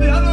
me ha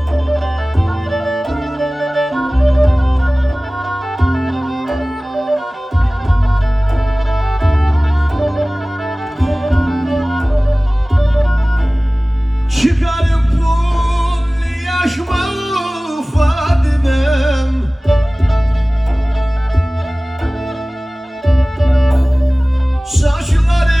Saçlarını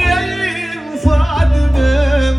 yerim Fadimem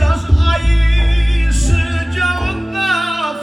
Yaz ayı sıcağında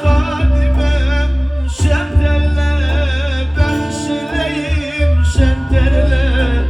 Fadimem Sen derle ben sileyim Sen derle.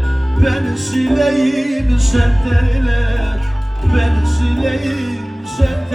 Ben sileyim Sen ben sileyim Sen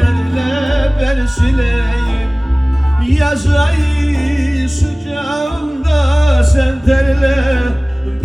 ben sileyim. Yaz ayı sıcağında sen terle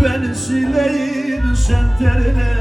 ben sileyim sen terle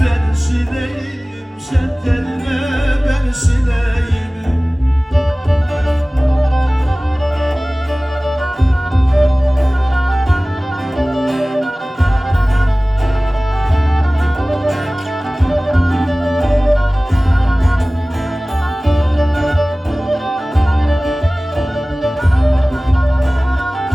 ben sileyim sen terle